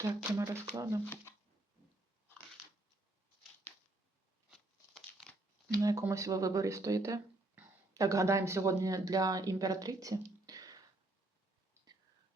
Так, тема розкладу. На якомусь ви виборі стоїте. Так, гадаємо сьогодні для імператриці.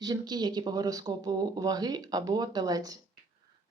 Жінки, які по гороскопу ваги або телець.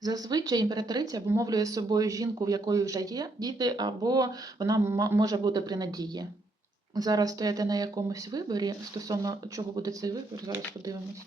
Зазвичай імператриця обумовлює собою жінку, в якої вже є діти, або вона може бути при надії. Зараз стоїте на якомусь виборі. Стосовно чого буде цей вибір, зараз подивимось.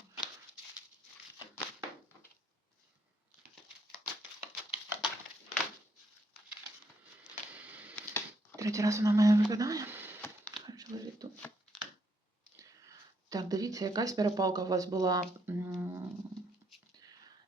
Третій раз вона мене. Хорошо, лежить тут. Так, дивіться, якась перепалка у вас була.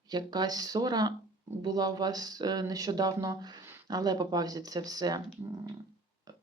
Якась ссора була у вас е, нещодавно, але по паузі це все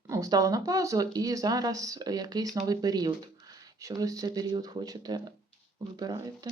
ну, стало на паузу, і зараз якийсь новий період. Що ви в цей період хочете? Вибираєте?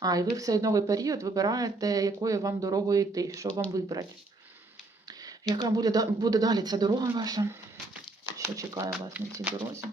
А, і ви в цей новий період вибираєте, якою вам дорогою йти, що вам вибрати. Яка буде, буде далі ця дорога ваша? Що чекає вас на цій дорозі?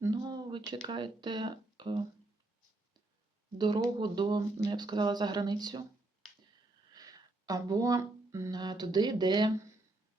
Ну, ви чекаєте е, дорогу до, ну, я б сказала, за границю. Або туди, де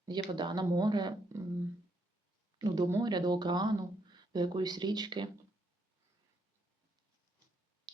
є вода, на море, ну, до моря, до океану, до якоїсь річки.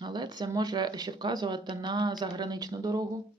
Але це може ще вказувати на заграничну дорогу.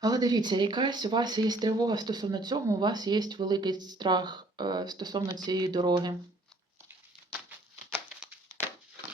Але дивіться, якась у вас є тривога стосовно цього, у вас є великий страх е, стосовно цієї дороги.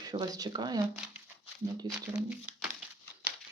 Що вас чекає на тій стороні?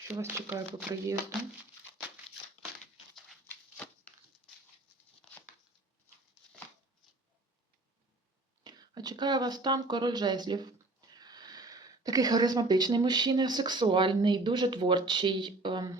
Що вас чекає по приїзду? А чекає вас там король жезлів. Такий харизматичний мужчина, сексуальний, дуже творчий. ем,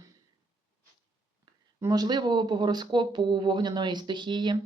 Можливо, по гороскопу вогняної стихії.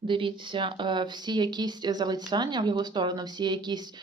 Дивіться, е, всі якісь залицяння в його сторону, всі якісь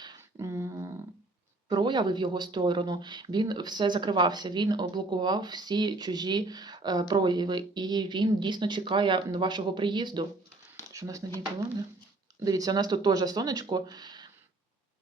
прояви в його сторону, він все закривався, він блокував всі чужі е, прояви. І він дійсно чекає вашого приїзду. Що у нас на дні? Дивіться, у нас тут теж сонечко.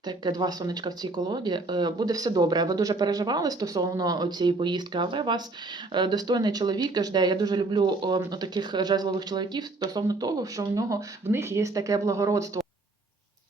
Таке два сонечка в цій колоді. Е, Буде все добре. Ви дуже переживали стосовно цієї поїздки, але вас е, достойний чоловік жде. Я дуже люблю таких жезлових чоловіків стосовно того, що в нього в них є таке благородство.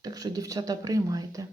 Так що, дівчата, приймайте.